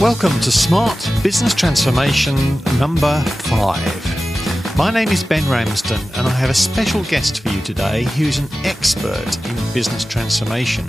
Welcome to Smart Business Transformation number five. My name is Ben Ramsden, and I have a special guest for you today who's an expert in business transformation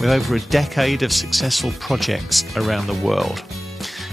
with over a decade of successful projects around the world.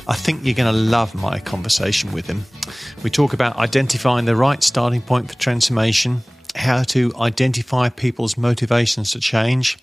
I think you're going to love my conversation with him. We talk about identifying the right starting point for transformation, how to identify people's motivations to change,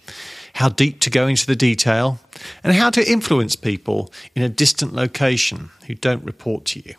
how deep to go into the detail, and how to influence people in a distant location who don't report to you.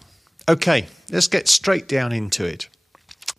Okay, let's get straight down into it.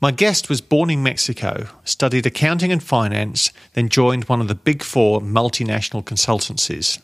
My guest was born in Mexico, studied accounting and finance, then joined one of the big four multinational consultancies.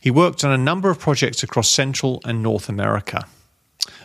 He worked on a number of projects across Central and North America.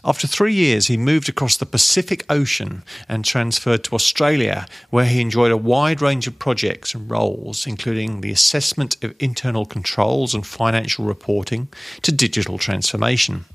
After three years, he moved across the Pacific Ocean and transferred to Australia, where he enjoyed a wide range of projects and roles, including the assessment of internal controls and financial reporting to digital transformation.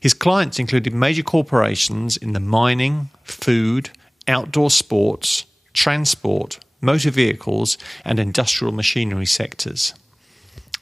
His clients included major corporations in the mining, food, outdoor sports, transport, motor vehicles, and industrial machinery sectors.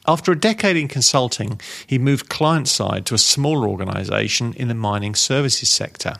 After a decade in consulting, he moved client side to a smaller organisation in the mining services sector.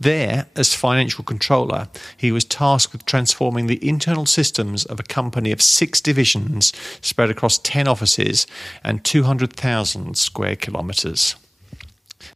There, as financial controller, he was tasked with transforming the internal systems of a company of six divisions spread across 10 offices and 200,000 square kilometres.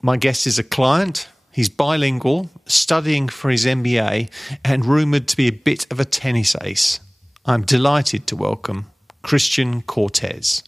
My guest is a client. He's bilingual, studying for his MBA, and rumoured to be a bit of a tennis ace. I'm delighted to welcome Christian Cortes.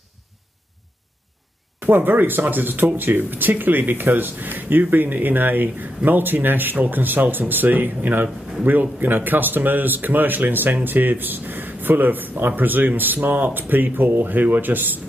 Well, I'm very excited to talk to you, particularly because you've been in a multinational consultancy, you know, real, you know, customers, commercial incentives, full of, I presume, smart people who are just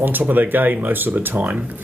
on top of their game most of the time.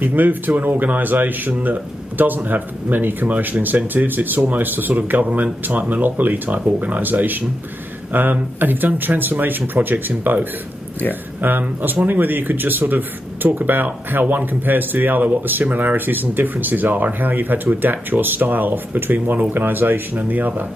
You've moved to an organisation that doesn't have many commercial incentives. It's almost a sort of government type monopoly type organisation, um, and you've done transformation projects in both. Yeah. Um, I was wondering whether you could just sort of talk about how one compares to the other, what the similarities and differences are, and how you've had to adapt your style between one organisation and the other.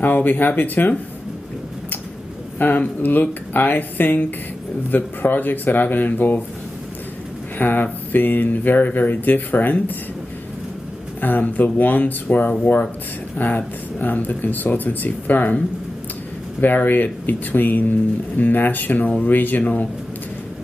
I'll be happy to. Um, look, I think the projects that I've been involved have been very, very different. Um, the ones where I worked at um, the consultancy firm varied between national, regional,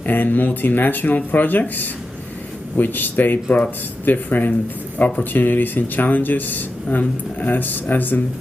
and multinational projects, which they brought different opportunities and challenges um, as as them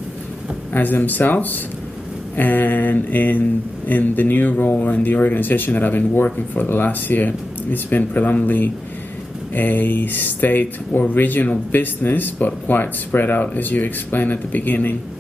as themselves. And in in the new role in the organization that I've been working for the last year, it's been predominantly a state or regional business, but quite spread out, as you explained at the beginning.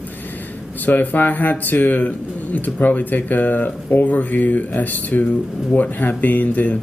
So if I had to to probably take a overview as to what have been the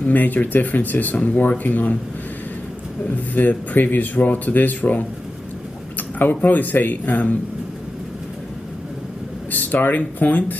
major differences on working on the previous role to this role, I would probably say um, starting point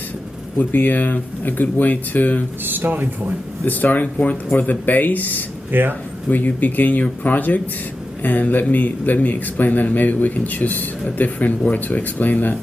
would be a, a good way to starting point. The starting point or the base yeah. where you begin your project and let me let me explain that and maybe we can choose a different word to explain that.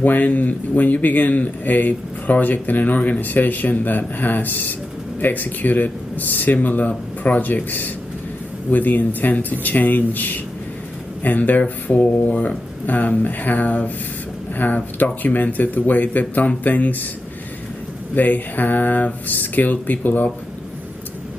When when you begin a project in an organization that has executed similar projects with the intent to change and therefore um, have have documented the way they've done things they have skilled people up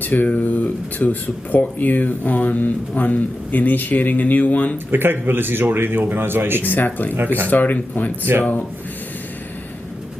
to to support you on on initiating a new one. The capability is already in the organisation. Exactly, okay. the starting point. So. Yeah.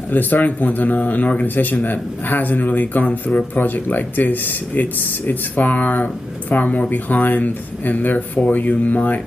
The starting point on a, an organization that hasn't really gone through a project like this, it's it's far far more behind, and therefore you might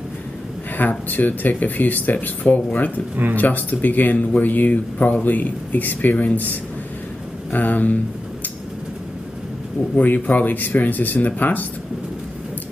have to take a few steps forward mm. just to begin where you probably experience um, where you probably experienced this in the past.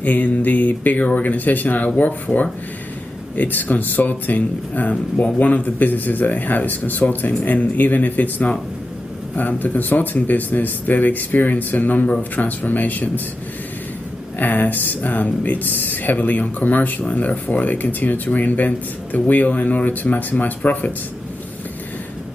In the bigger organization that I work for, it's consulting. Um, well, one of the businesses that I have is consulting, and even if it's not um, the consulting business, they've experienced a number of transformations as um, it's heavily on commercial, and therefore they continue to reinvent the wheel in order to maximize profits.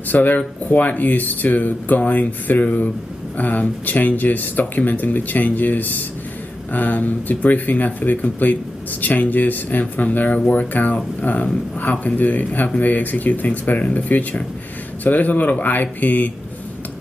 So they're quite used to going through um, changes, documenting the changes, um, debriefing after the complete changes, and from there work out um, how can they how can they execute things better in the future. So there's a lot of IP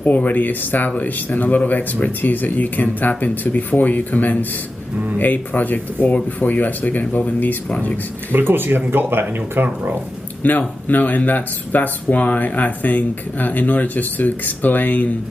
already established and a lot of expertise that you can tap into before you commence Mm. a project or before you actually get involved in these projects. But of course, you haven't got that in your current role. No, no, and that's that's why I think uh, in order just to explain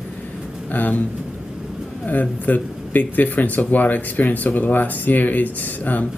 um, uh, the big difference of what I experienced over the last year, is um,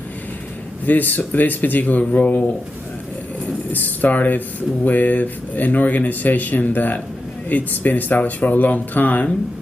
this this particular role uh, started with an organization that it's been established for a long time.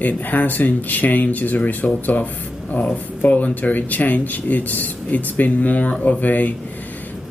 It hasn't changed as a result of of voluntary change. It's it's been more of a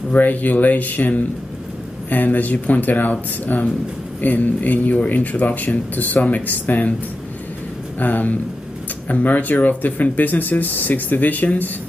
regulation, and as you pointed out um, in in your introduction, to some extent, um, a merger of different businesses, six divisions,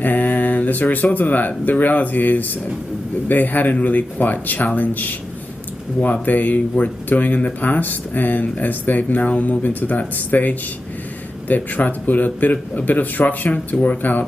and as a result of that, the reality is they hadn't really quite challenged what they were doing in the past, and as they've now moved into that stage, they've tried to put a bit of a bit of structure to work out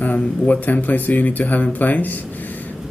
um, what templates do you need to have in place,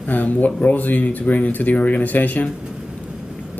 um, what roles do you need to bring into the organization.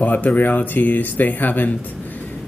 But the reality is they haven't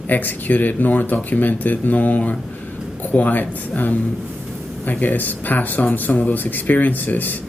executed nor documented nor quite, um, I guess, pass on some of those experiences.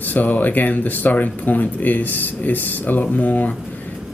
So again, the starting point is is a lot more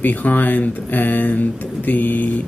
behind, and the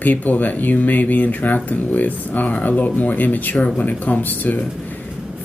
people that you may be interacting with are a lot more immature when it comes to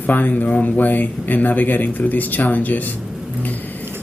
finding their own way and navigating through these challenges.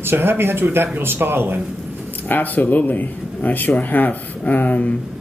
So, have you had to adapt your style then? Absolutely, I sure have. Um,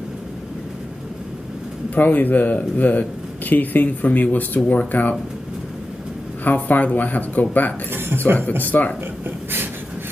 probably the the key thing for me was to work out how far do I have to go back so I could start.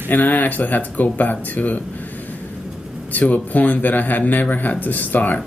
And I actually had to go back to to a point that I had never had to start.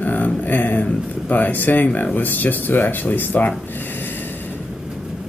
Um, and by saying that was just to actually start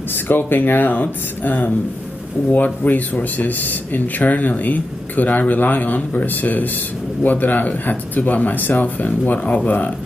scoping out um, what resources internally could I rely on versus what did I had to do by myself and what other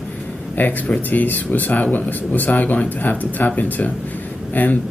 expertise was I was, I going to have to tap into? And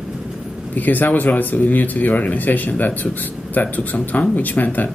because I was relatively new to the organization that took that took some time which meant that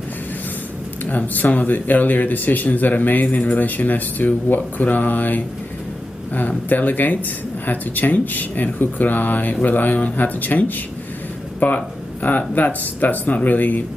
um, some of the earlier decisions that I made in relation as to what could I um, delegate had to change and who could I rely on had to change. But uh, that's that's not really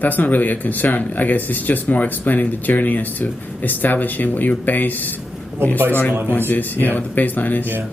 that's not really a concern I guess it's just more explaining the journey as to establishing what your base What your starting point is. is, yeah, Yeah. what the baseline is Yeah.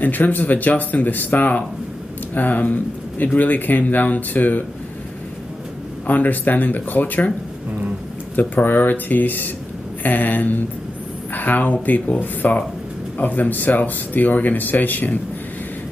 in terms of adjusting the style, um, it really came down to understanding the culture, the priorities, and how people thought of themselves, the organization,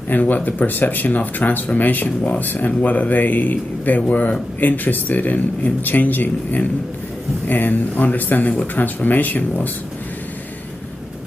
and what the perception of transformation was, and whether they they were interested in, in changing and and understanding what transformation was.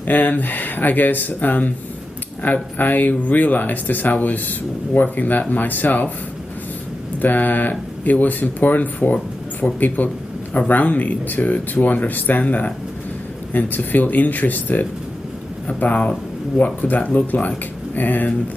And I guess um, I, I realized as I was working that myself that it was important for for people around me to, to understand that and to feel interested about what could that look like and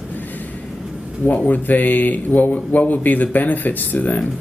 what would they what, what would be the benefits to them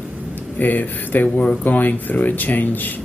if they were going through a change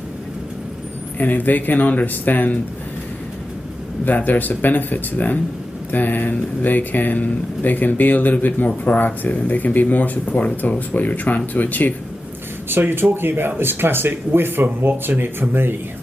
and if they can understand that there's a benefit to them then they can they can be a little bit more proactive and they can be more supportive towards what you're trying to achieve So you're talking about this classic WIFM, what's in it for me?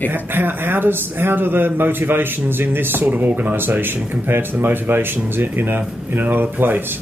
Yeah. How, how does how do the motivations in this sort of organisation compare to the motivations in, in a in another place?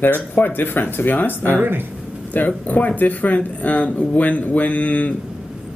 They're quite different to be honest Oh, Um, really? They're quite different. Um, when when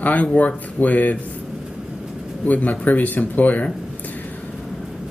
I worked with with my previous employer,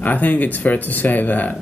I think it's fair to say that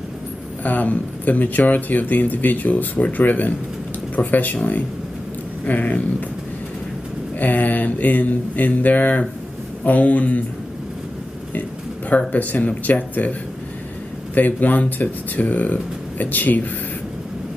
um, the majority of the individuals were driven professionally, and and in in their own purpose and objective, they wanted to achieve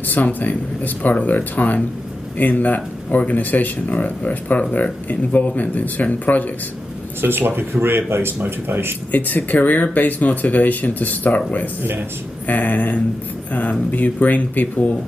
something as part of their time in that organization or, or as part of their involvement in certain projects. So it's like a career-based motivation. It's a career-based motivation to start with. Yes. And um, you bring people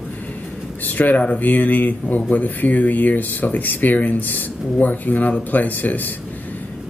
straight out of uni or with a few years of experience working in other places,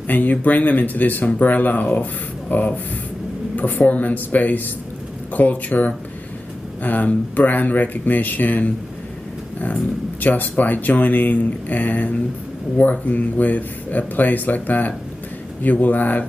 and you bring them into this umbrella of of performance-based culture, um, brand recognition, um, just by joining and working with a place like that, you will add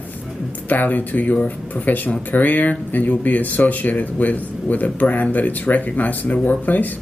value to your professional career and you'll be associated with, with a brand that it's recognized in the workplace.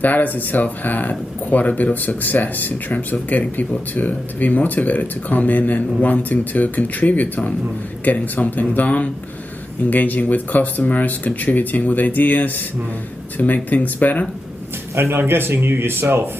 That has itself had quite a bit of success in terms of getting people to, to be motivated to come in and mm. wanting to contribute on mm. getting something mm. done, engaging with customers, contributing with ideas mm. to make things better. And I'm guessing you yourself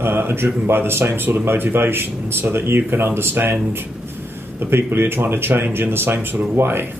uh, are driven by the same sort of motivation so that you can understand the people you're trying to change in the same sort of way.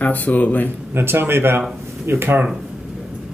Absolutely. Now, tell me about your current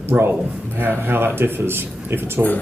role, how, how that differs, if at all.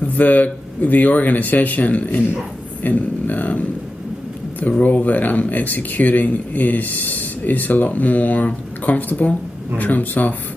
The the organization in in um, the role that I'm executing is is a lot more comfortable mm. in terms of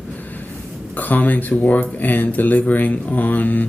coming to work and delivering on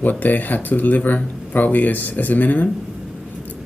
what they had to deliver, probably as, as a minimum.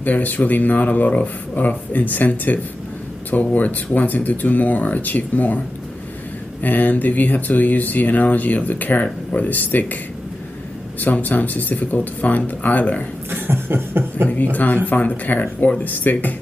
There is really not a lot of, of incentive towards wanting to do more or achieve more. And if you have to use the analogy of the carrot or the stick, sometimes it's difficult to find either. and if you can't find the carrot or the stick.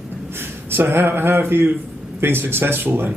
So, how, how have you been successful then?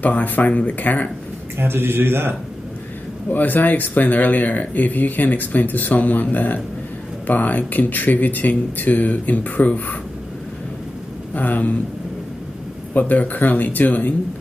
By finding the carrot. How did you do that? Well, as I explained earlier, if you can explain to someone that by contributing to improve um, what they're currently doing,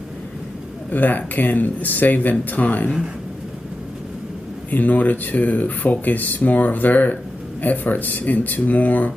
that can save them time in order to focus more of their efforts into more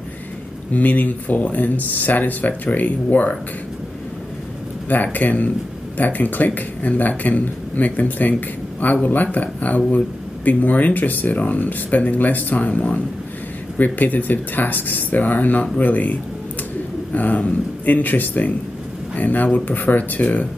meaningful and satisfactory work that can that can click and that can make them think I would like that. I would be more interested on spending less time on repetitive tasks that are not really um, interesting. And I would prefer to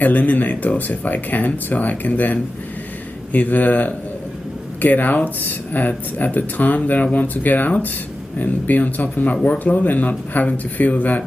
eliminate those if I can, so I can then either get out at, at the time that I want to get out and be on top of my workload and not having to feel that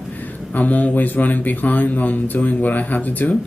I'm always running behind on doing what I have to do.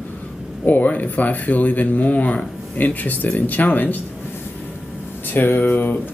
Or if I feel even more interested and challenged, to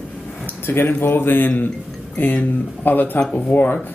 to get involved in in other type of work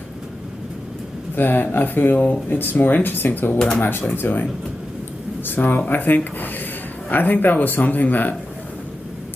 that I feel it's more interesting to what I'm actually doing. So I think I think that was something that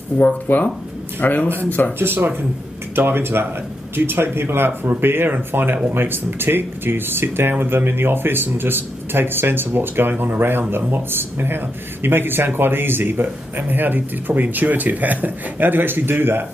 worked well. Sorry. Just so I can dive into that, do you take people out for a beer and find out what makes them tick? Do you sit down with them in the office and just take a sense of what's going on around them? What's I mean, how you make it sound quite easy, but I mean, how do you, it's probably intuitive. How, how do you actually do that?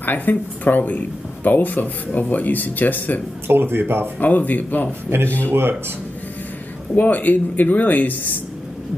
I think probably both of, of what you suggested. All of the above. All of the above. Anything that works. Well, it, it really is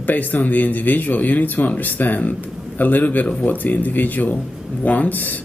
based on the individual. You need to understand a little bit of what the individual wants,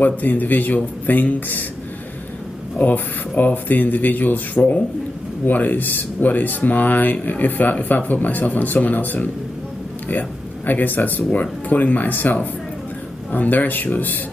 what the individual thinks of of the individual's role. What is what is my if I, if I put myself on someone else and yeah, I guess that's the word. Putting myself on their shoes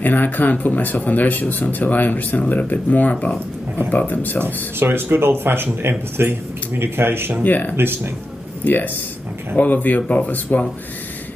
and I can't put myself on their shoes until I understand a little bit more about okay. about themselves. So it's good old fashioned empathy, communication, yeah. listening. Yes, okay. all of the above as well.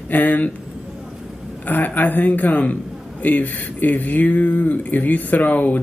And I, I think um, if if you if you throw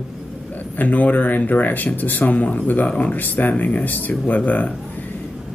an order and direction to someone without understanding as to whether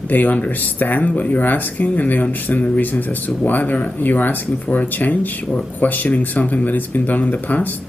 they understand what you're asking and they understand the reasons as to why you're asking for a change or questioning something that has been done in the past,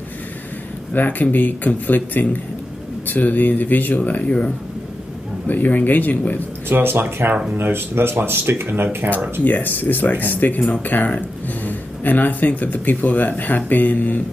that can be conflicting to the individual that you're that you're engaging with. So that's like carrot and no. That's like stick and no carrot. Yes, it's like okay. stick and no carrot. Mm-hmm. And I think that the people that had been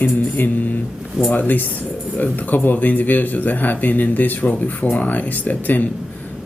in in well, at least a couple of the individuals that had been in this role before I stepped in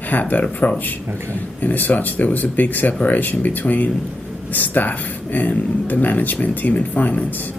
had that approach. Okay. And as such, there was a big separation between staff and the management team in finance.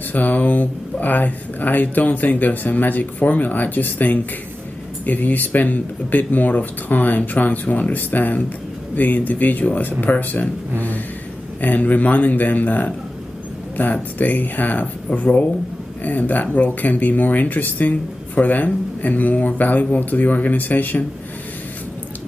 So I I don't think there's a magic formula. I just think if you spend a bit more of time trying to understand the individual as a Mm. person Mm. And reminding them that that they have a role and that role can be more interesting for them and more valuable to the organization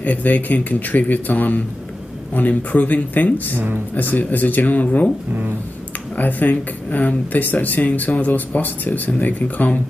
if they can contribute on on improving things Mm. as a, as a general rule Mm. I think um, they start seeing some of those positives, and they can come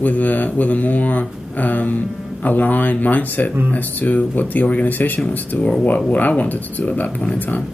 with a with a more um, aligned mindset Mm. as to what the organization wants to do, or what, what I wanted to do at that point in time.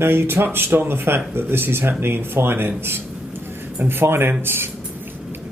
Now, you touched on the fact that this is happening in finance, and finance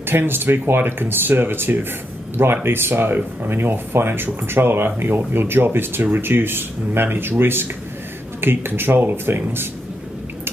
tends to be quite a conservative, rightly so. I mean, you're a financial controller, your, your job is to reduce and manage risk, to keep control of things,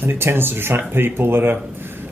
and it tends to attract people that are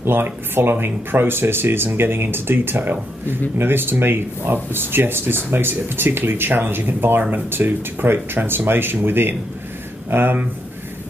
like following processes and getting into detail. You know, this to me, I would suggest, this makes it a particularly challenging environment to, to create transformation within. Um,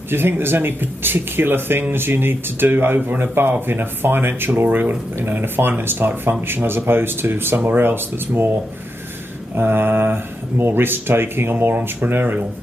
do you think there's any particular things you need to do over and above in a financial or you know in a finance type function as opposed to somewhere else that's more uh, more risk taking or more entrepreneurial?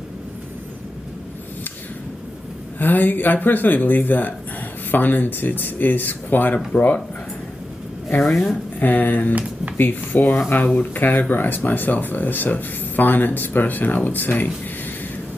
I, I personally believe that finance is, is quite a broad area, and before I would categorize myself as a finance person, I would say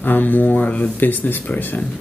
I'm more of a business person,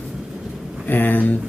and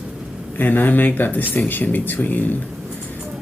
and I make that distinction between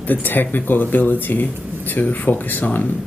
the technical ability to focus on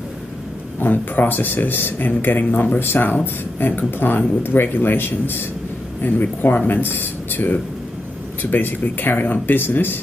on processes and getting numbers out and complying with regulations and requirements to to basically carry on business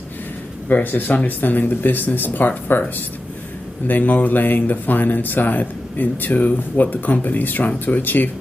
versus understanding the business part first and then overlaying the finance side into what the company is trying to achieve.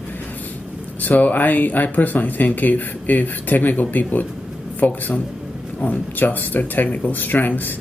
So I, I personally think if if technical people focus on on just their technical strengths,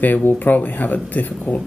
they will probably have a difficult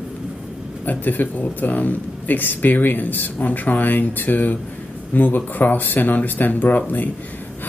a difficult um, experience on trying to move across and understand broadly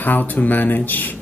how to manage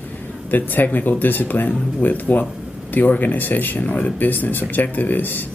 the technical discipline with what the organization or the business objective is.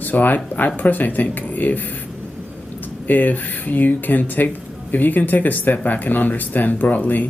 So I, I personally think if if you can take if you can take a step back and understand broadly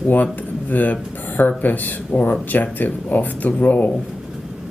what the purpose or objective of the role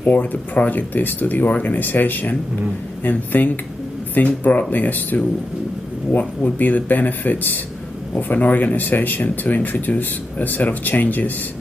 or the project is to the organization mm-hmm. and think think broadly as to what would be the benefits of an organization to introduce a set of changes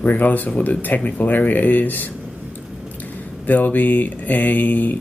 regardless of what the technical area is there'll be a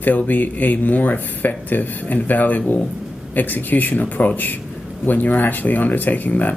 there'll be a more effective and valuable execution approach when you're actually undertaking that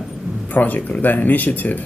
project or that initiative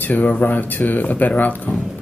to arrive to a better outcome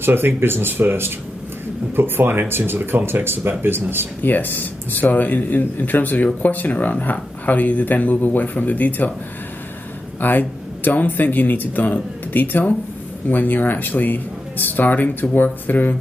So think business first and put finance into the context of that business. Yes. So, in, in, in terms of your question around how, how do you then move away from the detail, I don't think you need to know the detail when you're actually starting to work through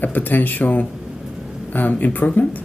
a potential um, improvement.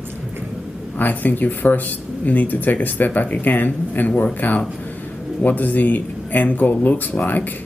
I think you first need to take a step back again and work out what does the end goal looks like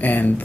and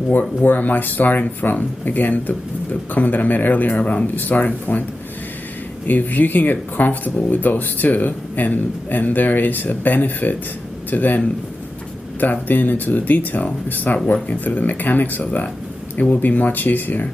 where, where am I starting from? Again, the, the comment that I made earlier around the starting point. If you can get comfortable with those two, and and there is a benefit to then dive in into the detail and start working through the mechanics of that, it will be much easier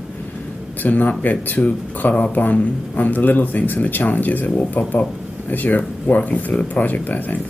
to not get too caught up on on the little things and the challenges that will pop up as you're working through the project. I think.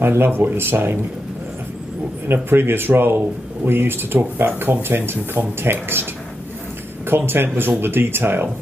I love what you're saying. In a previous role, we used to talk about content and context. Content was all the detail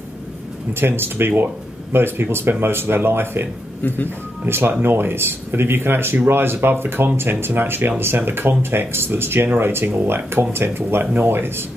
and tends to be what most people spend most of their life in. Mm-hmm. And it's like noise. But if you can actually rise above the content and actually understand the context that's generating all that content, all that noise,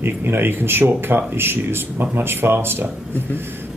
you, you know, you can shortcut issues much, much faster.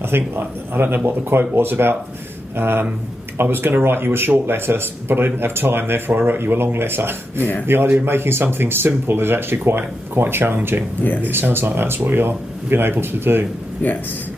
I think, I don't know what the quote was about. Um, I was going to write you a short letter, but I didn't have time. Therefore, I wrote you a long letter. Yeah. the idea of making something simple is actually quite quite challenging. Yes. It sounds like that's what you're you've been able to do. Yes.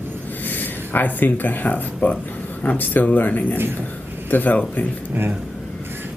I think I have, but I'm still learning and developing. Yeah.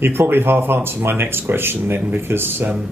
You probably half answered my next question then, because um,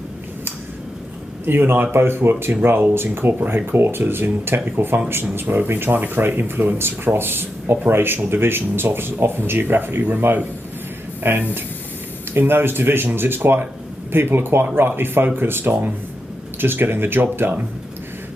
you and I both worked in roles in corporate headquarters in technical functions where we've been trying to create influence across operational divisions, often geographically remote. And in those divisions, it's quite people are quite rightly focused on just getting the job done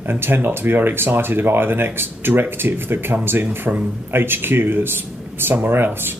and tend not to be very excited about the next directive that comes in from HQ that's somewhere else.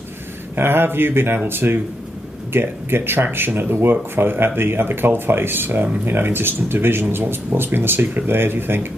How have you been able to get get traction at the work fo- at the at the coalface, um, you know, in distant divisions? What's what's been the secret there? Do you think?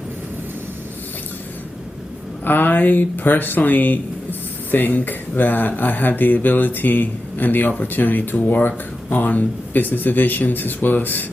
I personally think that I had the ability and the opportunity to work on business divisions as well as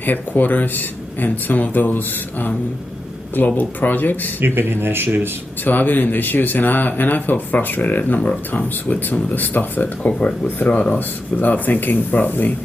headquarters and some of those um, global projects. You've been in their shoes. So I've been in their shoes, and I and I felt frustrated a number of times with some of the stuff that corporate would throw at us without thinking broadly.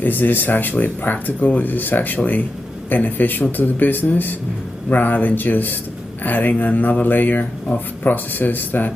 Is this actually practical? Is this actually beneficial to the business, mm. rather than just adding another layer of processes that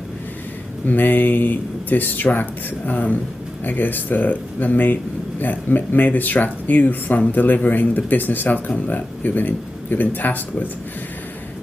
may distract? Um, I guess the the may may distract you from delivering the business outcome that you've been in, you've been tasked with.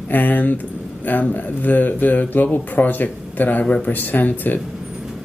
And um, the the global project that I represented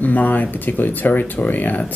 my particular territory at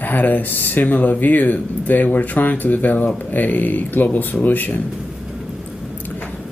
had a similar view. They were trying to develop a global solution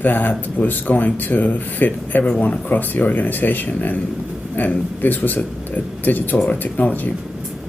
that was going to fit everyone across the organization, and and this was a, a digital or technology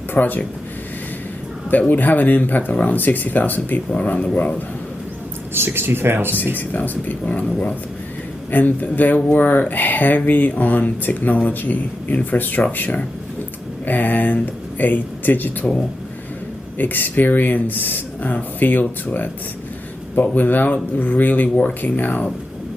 project that would have an impact around 60,000 people around the world. 60,000? 60,000 people around the world. And they were heavy on technology, infrastructure, and a digital experience uh, feel to it, but without really working out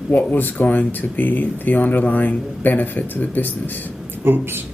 what was going to be the underlying benefit to the business. Oops.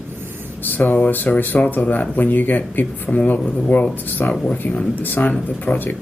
So as a result of that, when you get people from all over the world to start working on the design of the project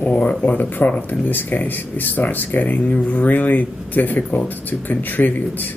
or or the product in this case, it starts getting really difficult to contribute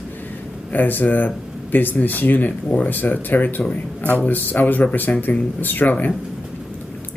as a business unit or as a territory. I was I was representing Australia,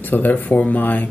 so therefore my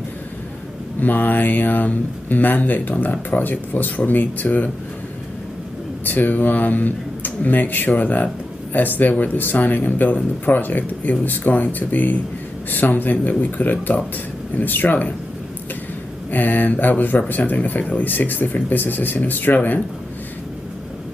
my um, mandate on that project was for me to to um, make sure that as they were designing and building the project, it was going to be something that we could adopt in Australia. And I was representing effectively six different businesses in Australia.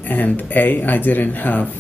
And A, I didn't have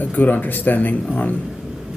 a good understanding on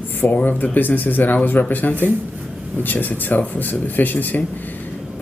four of the businesses that I was representing, which as itself was a deficiency,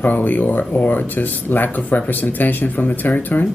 probably, or, or just lack of representation from the territory.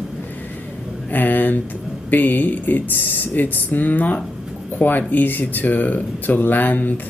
And B, it's it's not quite easy to to land.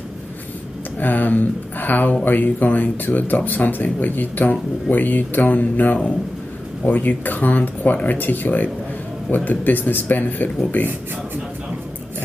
Um, how are you going to adopt something where you don't where you don't know or you can't quite articulate what the business benefit will be?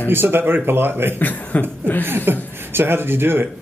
you said that very politely. so how did you do it?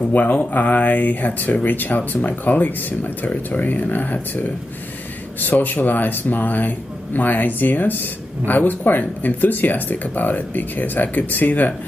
Well, I had to reach out to my colleagues in my territory, and I had to socialize my my ideas mm. I was quite enthusiastic about it because I could see that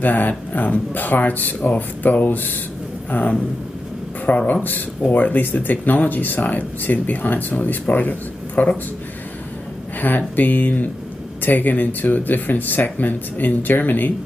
that um, parts of those um, products, or at least the technology side sitting behind some of these projects, products, had been taken into a different segment in Germany,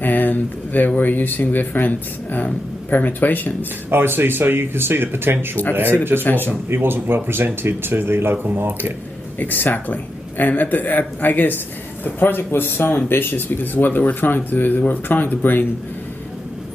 and they were using different um, permutations. Oh, I see. So you can see the potential I there. see the it just potential. wasn't. It wasn't well presented to the local market. Exactly and at the, at, I guess the project was so ambitious because what they were trying to do, they were trying to bring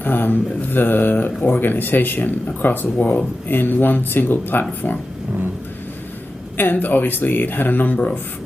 um, the organization across the world in one single platform. Mm. And obviously, it had a number of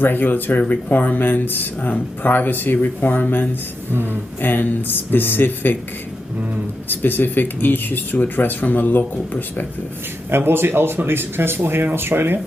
regulatory requirements, um, privacy requirements, mm. and specific. Mm. Specific issues to address from a local perspective. And was it ultimately successful here in Australia?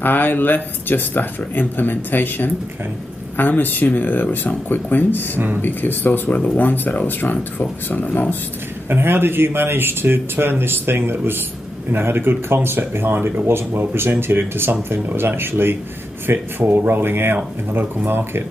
I left just after implementation. Okay. I'm assuming that there were some quick wins mm. because those were the ones that I was trying to focus on the most. And how did you manage to turn this thing that was, you know, had a good concept behind it but wasn't well presented into something that was actually fit for rolling out in the local market?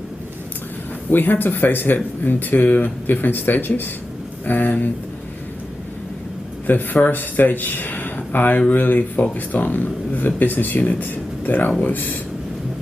We had to face it into different stages, and The first stage, I really focused on the business unit that I was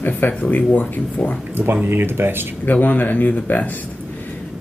effectively working for. The one you knew the best. The one that I knew the best,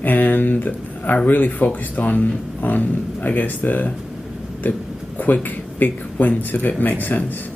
and I really focused on on I guess the the quick big wins if it makes sense,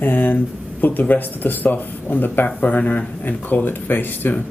and put the rest of the stuff on the back burner and call it phase two.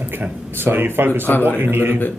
Okay, so, so you focused on what you knew,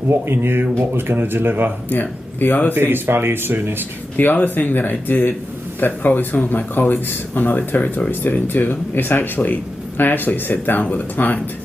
what you knew, what was going to deliver. Yeah, the other the biggest thing, value soonest. The other thing that I did that probably some of my colleagues on other territories didn't do is actually I actually sat down with a client.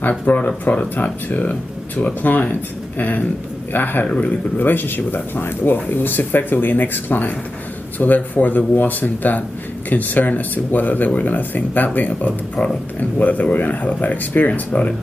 I brought a prototype to to a client and I had a really good relationship with that client. Well, it was effectively an ex-client, so therefore there wasn't that concern as to whether they were going to think badly about the product and whether they were going to have a bad experience about it.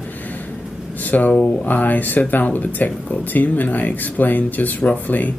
So I sat down with the technical team and I explained just roughly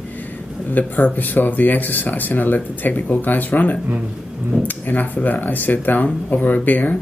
the purpose of the exercise and I let the technical guys run it. Mm-hmm. And after that, I sit down over a beer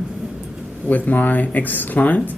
with my ex client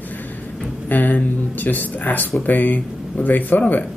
and just ask what they what they thought of it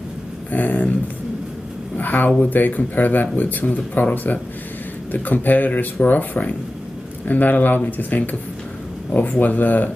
and how would they compare that with some of the products that the competitors were offering. And that allowed me to think of, of whether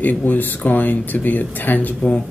it was going to be a tangible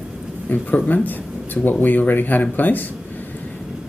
improvement to what we already had in place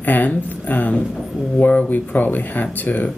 and um, where we probably had to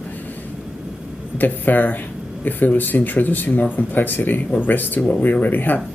defer if it was introducing more complexity or risk to what we already had.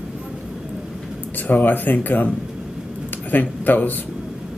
So I think um, I think that was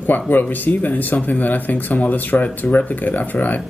quite well received, and it's something that I think some others tried to replicate after I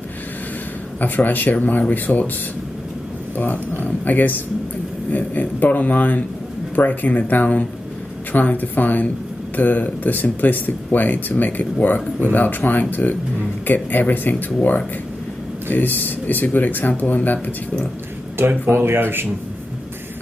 after I shared my results. But um, I guess bottom line, breaking it down, trying to find the the simplistic way to make it work without mm. trying to mm. get everything to work is is a good example in that particular. Don't boil the ocean.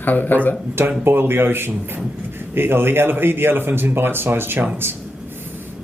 How, how's that? Don't boil the ocean. Eat the, elef- eat the elephant in bite-sized chunks.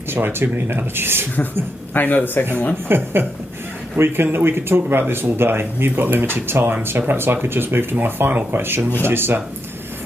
Sorry, too many analogies. I know the second one. we can we could talk about this all day. You've got limited time, so perhaps I could just move to my final question, which sure. is uh,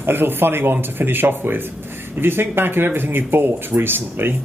a little funny one to finish off with. If you think back of everything you've bought recently,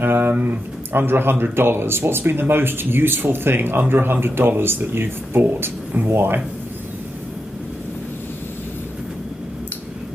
um, under a hundred dollars, what's been the most useful thing under a hundred dollars that you've bought, and why?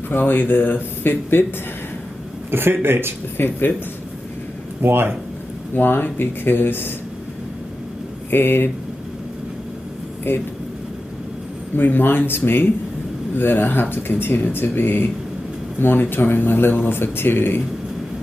Probably the Fitbit. The Fitbit. The Fitbit. Why? Why? Because it it reminds me that I have to continue to be monitoring my level of activity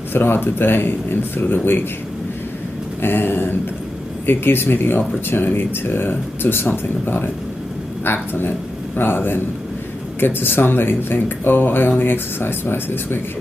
throughout the day and through the week. And it gives me the opportunity to do something about it, act on it, rather than get to Sunday and think, oh, I only exercised twice this week.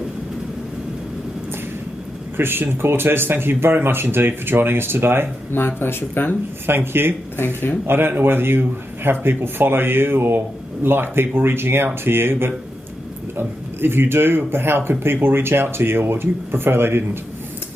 Christian Cortes, thank you very much indeed for joining us today. My pleasure, Ben. Thank you. Thank you. I don't know whether you have people follow you or like people reaching out to you, but if you do, how could people reach out to you, or would you prefer they didn't?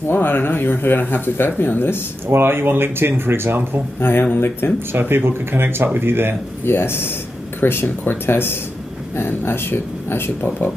Well, I don't know. You're going to have to guide me on this. Well, are you on LinkedIn, for example? I am on LinkedIn. So people can connect up with you there. Yes, Christian Cortes, and I should I should pop up.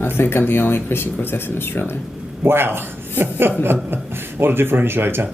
I think I'm the only Christian Cortes in Australia. Wow, what a differentiator!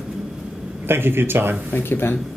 Thank you for your time. Thank you, Ben.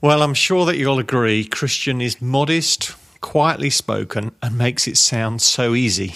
Well, I'm sure that you'll agree Christian is modest, quietly spoken, and makes it sound so easy.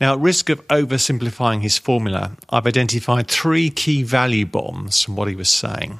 Now, at risk of oversimplifying his formula, I've identified three key value bombs from what he was saying.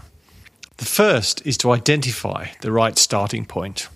The first is to identify the right starting point.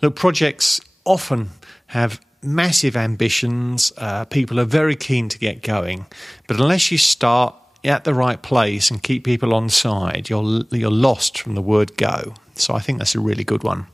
Look, projects often have massive ambitions, uh, people are very keen to get going, but unless you start at the right place and keep people on side, you're, you're lost from the word go. So I think that's a really good one.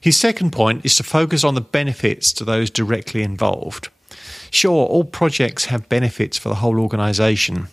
His second point is to focus on the benefits to those directly involved. Sure, all projects have benefits for the whole organisation,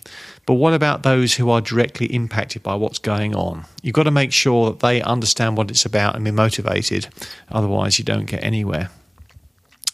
but what about those who are directly impacted by what's going on? You've got to make sure that they understand what it's about and be motivated, otherwise, you don't get anywhere.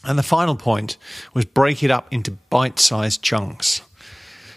And the final point was break it up into bite sized chunks.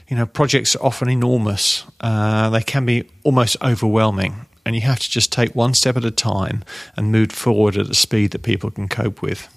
You know, projects are often enormous, uh, they can be almost overwhelming and you have to just take one step at a time and move forward at a speed that people can cope with.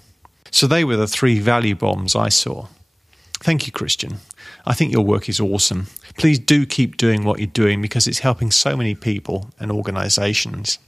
So they were the three value bombs I saw. Thank you, Christian. I think your work is awesome. Please do keep doing what you're doing because it's helping so many people and organizations.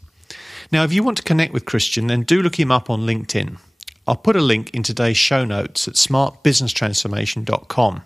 Now, if you want to connect with Christian, then do look him up on LinkedIn. I'll put a link in today's show notes at smartbusinesstransformation.com.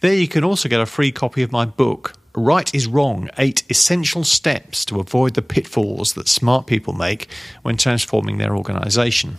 There you can also get a free copy of my book, Right is Wrong Eight Essential Steps to Avoid the Pitfalls That Smart People Make When Transforming Their Organization.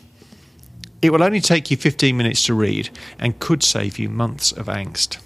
It will only take you 15 minutes to read and could save you months of angst.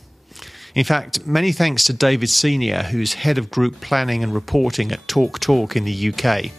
In fact, many thanks to David Senior, who's head of group planning and reporting at Talk Talk in the UK.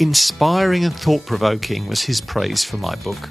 Inspiring and thought provoking was his praise for my book.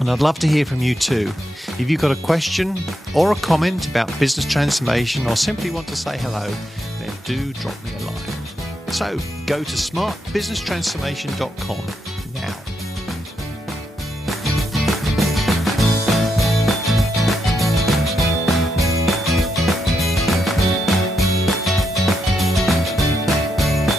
And I'd love to hear from you too. If you've got a question or a comment about business transformation or simply want to say hello, then do drop me a line. So go to smartbusinesstransformation.com